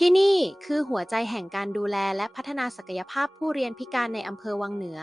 ที่นี่คือหัวใจแห่งการดูแลและพัฒนาศักยภาพผู้เรียนพิการในอำเภอวังเหนือ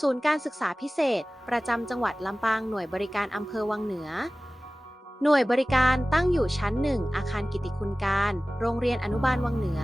ศูนย์การศึกษาพิเศษ ประจำจังหวัดลำปางหน่วยบริการอำเภอวังเหนือ หน่วยบริการตั้งอยู่ชั้นหนึ่งอาคารกิติคุณการ โรงเรียนอนุบาลวังเหนือ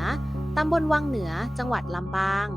ตำบลวังเหนือ จังหวัดลำปาง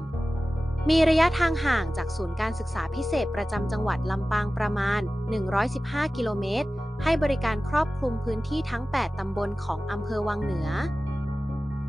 มีระยะทางห่างจากศูนย์การศึกษาพิเศษประจำจังหวัดลำปางประมาณ 115 กิโลเมตร ให้บริการครอบคลุมพื้นที่ทั้ง 8 ตำบลของอำเภอวังเหนือ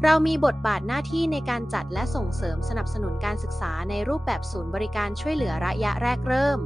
เรามีบทบาทหน้าที่ในการจัดและส่งเสริมสนับสนุนการศึกษาในรูปแบบศูนย์บริการช่วยเหลือระยะแรกเริ่ม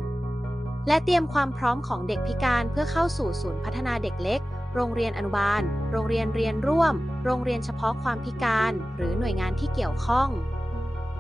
และเตรียมความพร้อมของเด็กพิการเพื่อเข้าสู่ศูนย์พัฒนาเด็กเล็ก โรงเรียนอนุบาล โรงเรียนเรียนร่วม โรงเรียนเฉพาะความพิการ หรือหน่วยงานที่เกี่ยวข้อง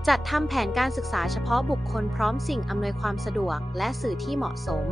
จัดทำแผนการศึกษาเฉพาะบุคคลพร้อมสิ่งอำนวยความสะดวก และสื่อที่เหมาะสม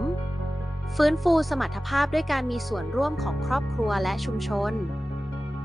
ฟื้นฟูสมรรถภาพด้วยการมีส่วนร่วมของครอบครัวและชุมชน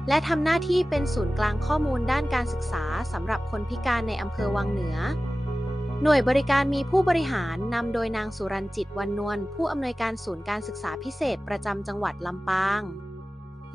และทำหน้าที่เป็นศูนย์กลางข้อมูลด้านการศึกษาสำหรับคนพิการในอำเภอวังเหนือ หน่วยบริการมีผู้บริหารนำโดยนางสุรันจิตวันนวลผู้อำนวยการศูนย์การศึกษาพิเศษประจำจังหวัดลำปาง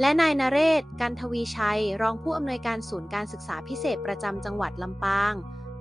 และนายนเรศ กันทวีชัย รองผู้อำนวยการศูนย์การศึกษาพิเศษประจำจังหวัดลำปาง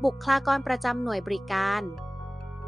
บุคลากรประจำหน่วยบริการ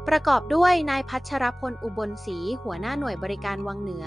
ประกอบด้วยนายพัชรพลอุบลศรีหัวหน้าหน่วยบริการวังเหนือ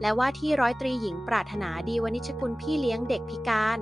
และว่าที่ร้อยตรีหญิงปรารถนาดีวณิชกุลพี่เลี้ยงเด็กพิการ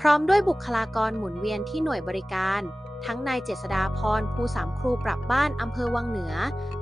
พร้อมด้วยบุคลากรหมุนเวียนที่หน่วยบริการ ทั้งนายเจษดาพรภูสามครูปรับบ้านอำเภอวังเหนือ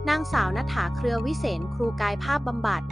นางสาวนัฐาเครือวิเศษครูกายภาพบำบัด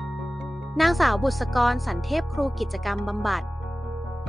นางสาวบุษกรสันเทพครูกิจกรรมบำบัด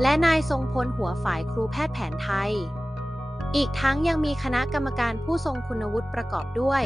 และนายทรงพลหัวฝ่ายครูแพทย์แผนไทย อีกทั้งยังมีคณะกรรมการผู้ทรงคุณวุฒิประกอบด้วย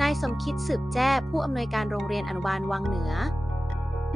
นายสมคิดสืบแจ้ผู้อำนวยการโรงเรียนอนุบาลวังเหนือ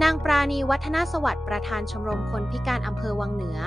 นางปราณีวัฒนาสวัสดิ์ประธานชมรมคนพิการอำเภอวังเหนือ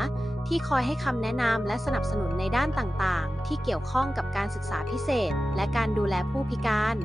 ที่คอยให้คำแนะนำและสนับสนุนในด้านต่างๆ ที่เกี่ยวข้องกับการศึกษาพิเศษ และการดูแลผู้พิการ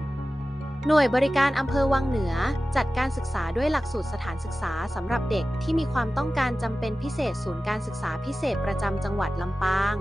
หน่วยบริการอำเภอวังเหนือ จัดการศึกษาด้วยหลักสูตรสถานศึกษาสำหรับเด็กที่มีความต้องการจำเป็นพิเศษศูนย์การศึกษาพิเศษประจำจังหวัดลำปาง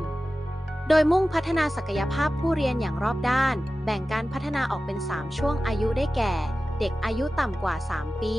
โดยมุ่งพัฒนาศักยภาพผู้เรียนอย่างรอบด้าน แบ่งการพัฒนาออกเป็น 3 ช่วงอายุได้แก่ เด็กอายุต่ำกว่า 3 ปี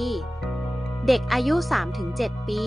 เด็กอายุ 3-7 ปี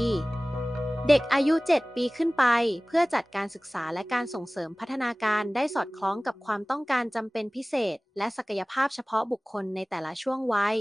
เด็กอายุ 7 ปีขึ้นไป เพื่อจัดการศึกษาและการส่งเสริมพัฒนาการได้สอดคล้องกับความต้องการจำเป็นพิเศษ และศักยภาพเฉพาะบุคคลในแต่ละช่วงวัย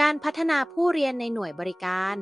การพัฒนาผู้เรียนในหน่วยบริการ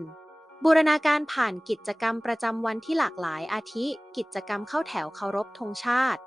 บูรณาการผ่านกิจกรรมประจำวันที่หลากหลายอาทิ กิจกรรมเข้าแถวเคารพธงชาติ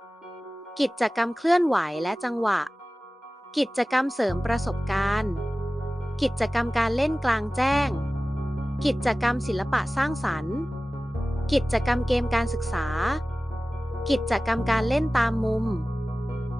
กิจกรรมเคลื่อนไหวและจังหวะ กิจกรรมเสริมประสบการณ์ กิจกรรมการเล่นกลางแจ้ง กิจกรรมศิลปะสร้างสรรค์ กิจกรรมเกมการศึกษา กิจกรรมการเล่นตามมุม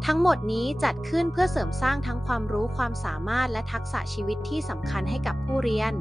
ทั้งหมดนี้จัดขึ้นเพื่อเสริมสร้างทั้งความรู้ความสามารถและทักษะชีวิตที่สำคัญให้กับผู้เรียน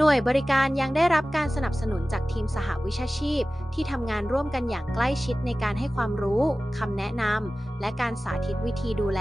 หน่วยบริการยังได้รับการสนับสนุนจากทีมสหวิชาชีพ ที่ทำงานร่วมกันอย่างใกล้ชิดในการให้ความรู้คำแนะนำและการสาธิตวิธีดูแล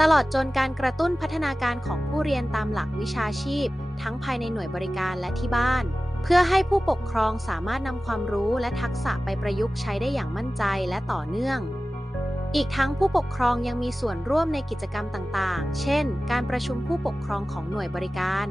ตลอดจนการกระตุ้นพัฒนาการของผู้เรียนตามหลักวิชาชีพ ทั้งภายในหน่วยบริการและที่บ้าน เพื่อให้ผู้ปกครองสามารถนำความรู้และทักษะไปประยุกต์ใช้ได้อย่างมั่นใจและต่อเนื่องอีกทั้งผู้ปกครองยังมีส่วนร่วมในกิจกรรมต่าง ๆ เช่น การประชุมผู้ปกครองของหน่วยบริการ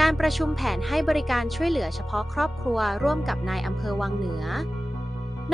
การประชุมแผนให้บริการช่วยเหลือเฉพาะครอบครัวร่วมกับนายอำเภอวังเหนือ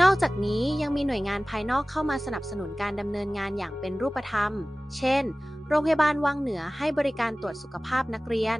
นอกจากนี้ยังมีหน่วยงานภายนอกเข้ามาสนับสนุนการดำเนินงานอย่างเป็นรูปธรรม เช่น โรงพยาบาลวังเหนือให้บริการตรวจสุขภาพนักเรียน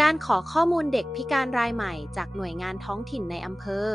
การขอข้อมูลเด็กพิการรายใหม่จากหน่วยงานท้องถิ่นในอำเภอ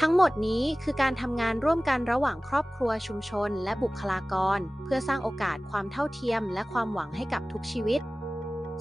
ทั้งหมดนี้คือการทำงานร่วมกันระหว่างครอบครัวชุมชน และบุคลากร เพื่อสร้างโอกาสความเท่าเทียม และความหวังให้กับทุกชีวิต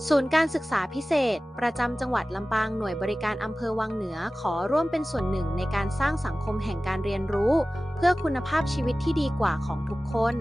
ศูนย์การศึกษาพิเศษ ประจำจังหวัดลำปางหน่วยบริการอำเภอวังเหนือขอร่วมเป็นส่วนหนึ่งในการสร้างสังคมแห่งการเรียนรู้ เพื่อคุณภาพชีวิตที่ดีกว่าของทุกคน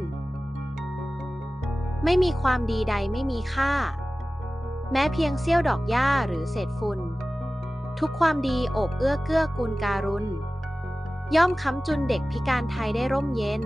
ไม่มีความดีใดไม่มีค่า แม้เพียงเสี้ยวดอกหญ้าหรือเศษฝุ่น ทุกความดีโอบเอื้อเกื้อกูลการุณ ย่อมค้ำจุนเด็กพิการไทยได้ร่มเย็น